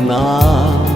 нам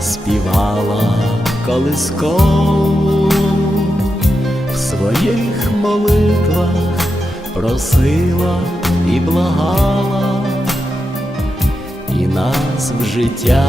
співала колискову в своїх молитвах просила і благала, і нас в життя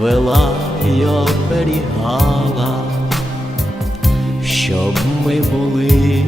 вела й оберігала, щоб ми були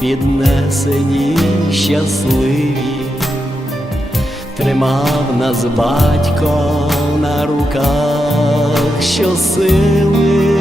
піднесені щасливі. Тримав нас батько на руках щосили,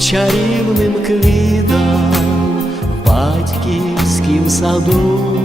чарівним квітам в батьківськім саду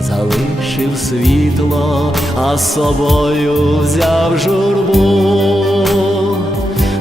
залишив світло, а собою взяв журбу,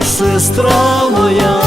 сестра моя,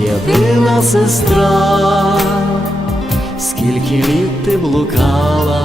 єдина сестра скільки літ ти блукала,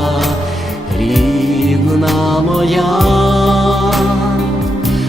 рідна моя,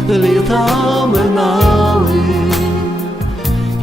літа минали,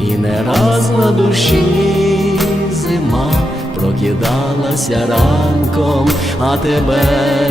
і не раз на душі зима прокидалася ранком, а тебе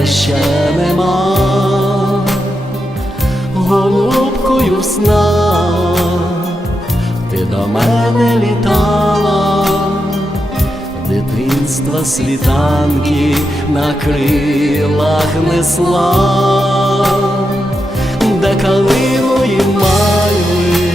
ще нема, голубкою в снах ти до мене літала дитинства світанки на крилах несла, де калину і мальви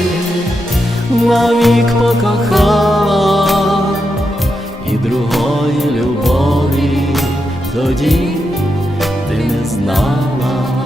навік покохала, і другої любові тоді ти не знала.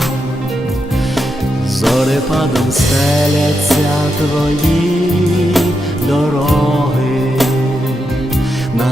Зорепадом стеляться твої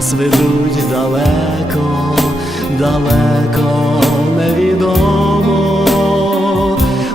нас ведуть далеко, далеко невідомо,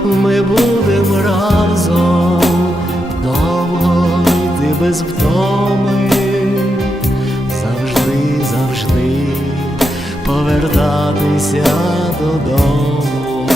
ми будемо разом довго йти без втоми, завжди, завжди повертатися додому,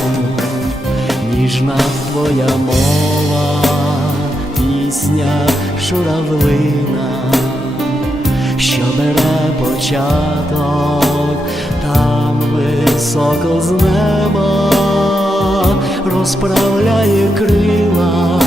ніжна твоя мова, пісня шуравлина що бере початок, там високо з неба розправляє крила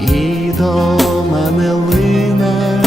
і до мене лине,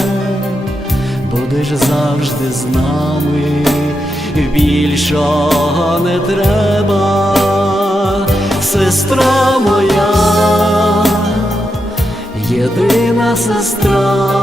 будеш завжди з нами, більшого не треба, сестра моя, єдина сестра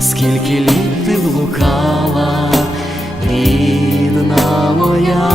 скільки літ блукала, рідна моя,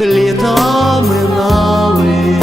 літа минали,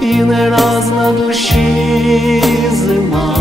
і не раз на душі зима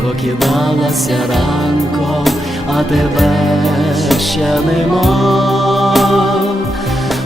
прокидалася ранком, а тебе ще нема,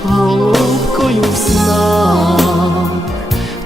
голубкою в снах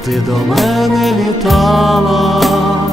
ти до мене літала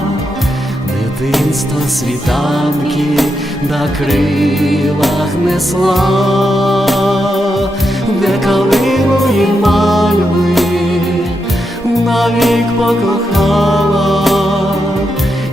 дитинства світанки на крилах несла, де калину і мальви навік покохала,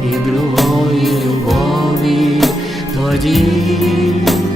і другої любові тоді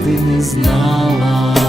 ти не знала.